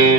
Give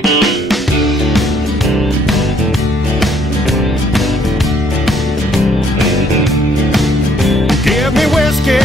me whiskey,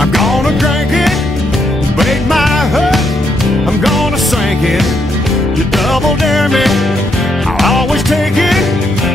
I'm gonna drink it. Break my heart, I'm gonna sink it. You double dare me, I'll always take it.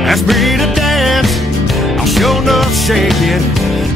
Ask me to dance, I'll show enough shake it.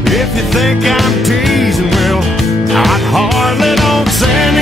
If you think I'm teasing, well, I'd hardly don't send it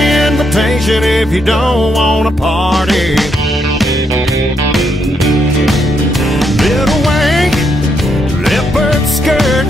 invitation if you don't want to party. Little wink, leopard skirt,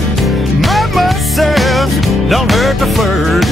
mama says don't hurt the flirt,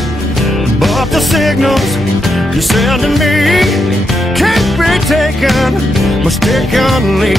but the signals you're sending me can't be taken mistakenly.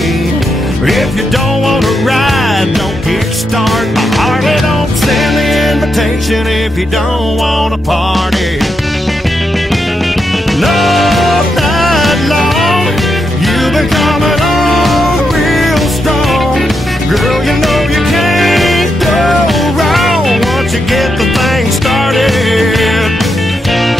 If you don't want to ride, don't kickstart my Harley. Don't send the invitation if you don't want to party.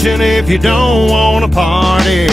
Invitation if you don't want to party.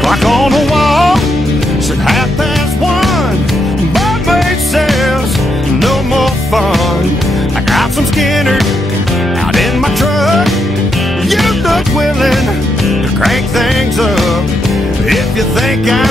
Clock on the wall said half past one. Barmaid says no more fun. I got some Skinner out in my truck. You look willing to crank things up. If you think I'm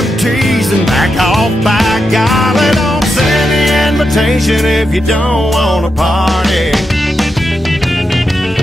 invitation if you don't want to party.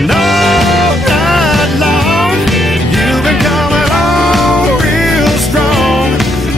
No long, you've been coming on real strong.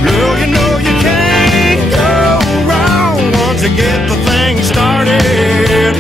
Girl, you know you can't go wrong once you get the thing started.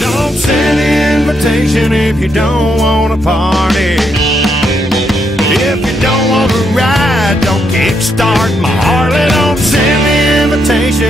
Don't send invitation if you don't want to party.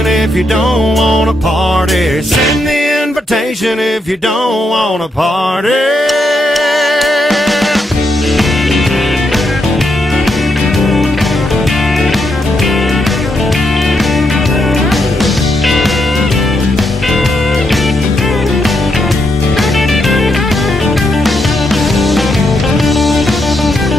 Invitation if you don't want to party. Send the invitation if you don't want to party.